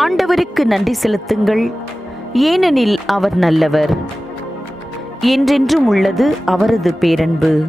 ஆண்டவருக்கு நன்றி செலுத்துங்கள். ஏனெனில் அவர் நல்லவர். என்றென்றும் உள்ளது அவரது பேரன்பு.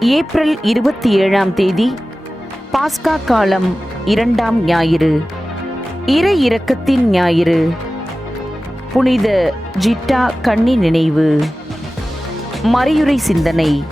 ஏப்ரல் இருபத்தி ஏழாம் தேதி பாஸ்கா காலம் இரண்டாம் ஞாயிறு. இறை இரக்கத்தின் ஞாயிறு. புனித ஜிட்டா கன்னி நினைவு. மறையுறை சிந்தனை.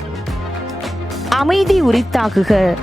அமைதி உரித்தாகுக.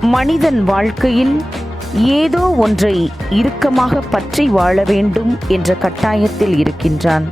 மனிதன் வாழ்க்கையில் ஏதோ ஒன்றை இறுக்கமாக பற்றி வாழ வேண்டும் என்ற கட்டாயத்தில் இருக்கின்றான்.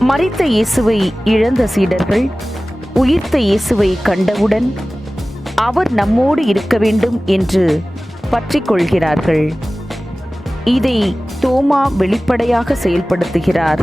மறித்த இயேசுவை இழந்த சீடர்கள் உயிர்த்த இயேசுவை கண்டவுடன் அவர் நம்மோடு இருக்க வேண்டும் என்று பற்றி கொள்கிறார்கள். இதை தோமா வெளிப்படையாக செயல்படுத்துகிறார்.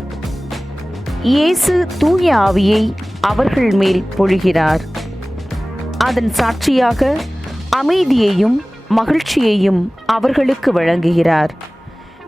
இயேசு தூய ஆவியை அவர்கள் மேல் பொழிகிறார். அதன் சாட்சியாக அமைதியையும் மகிழ்ச்சியையும் அவர்களுக்கு வழங்குகிறார்.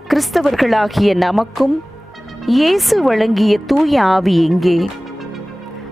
கிறிஸ்தவர்களாகிய நமக்கும் இயேசு வழங்கிய தூய ஆவி எங்கே?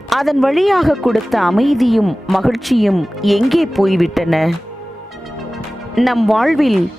அதன் வழியாக கொடுத்த அமைதியும் மகிழ்ச்சியும் எங்கே போய்விட்டன? நம் வாழ்வில்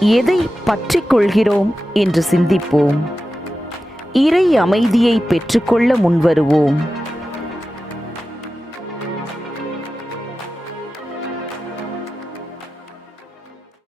எதை பற்றி கொள்கிறோம் என்று சிந்திப்போம். இறை அமைதியை பெற்றுக்கொள்ள முன்வருவோம்.